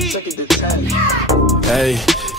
Hey,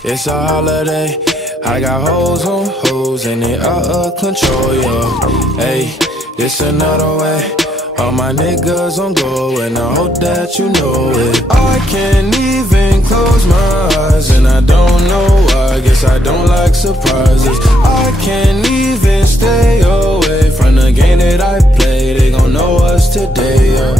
it's a holiday. I got hoes on hoes and they out of control, yo. Hey, it's another way. All my niggas on go and I hope that you know it. I can't even close my eyes and I don't know why. Guess I don't like surprises. I can't even stay away from the game that I play. They gon' know us today, yeah.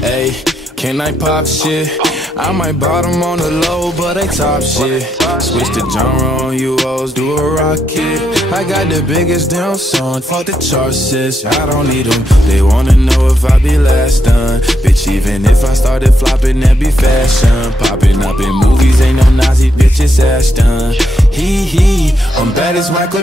Hey, can I pop shit? I might bottom on the low, but I top shit. Switch the genre on you always do a rocket. I got the biggest damn song, fuck the charts. I don't need them. They wanna know if I be last done. Bitch, even if I started flopping, that be fashion. Popping up in movies, ain't no Nazi, bitch, it's Ashton. Hee hee, I'm bad as Michael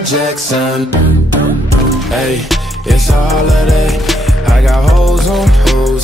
Jackson. Hey, it's a holiday. I got hoes on hoes,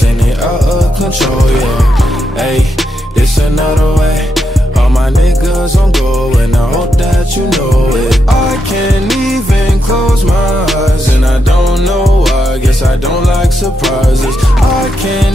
I don't like surprises. I can't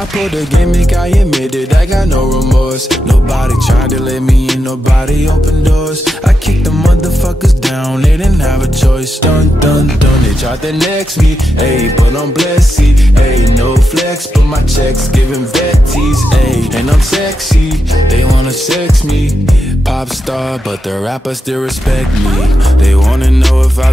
I pulled the gimmick, I admit it, I got no remorse. Nobody tried to let me in, nobody opened doors. I kicked the motherfuckers down, they didn't have a choice. Dun dun dun, they tried to next me, ayy, but I'm blessed, ayy, no flex, but my checks giving vetties, ayy, and I'm sexy, they wanna sex me. Pop star, but the rappers still respect me. They wanna know if I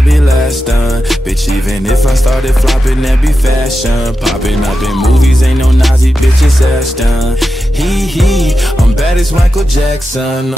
be last done. Bitch, even if I started flopping, that be fashion. Popping up in movies, ain't no Nazi, bitch, it's Ashton. Hee hee, I'm bad as Michael Jackson.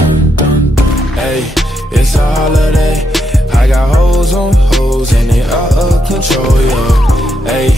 Hey, it's a holiday. I got hoes on hoes, and they out of control, yo. Hey,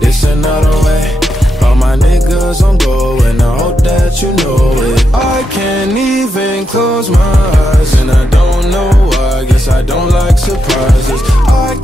it's another way. All my niggas on go, and I hope that you know it. I can't even close my eyes, and I don't know why. Guess I don't like surprises.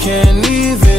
Can't stay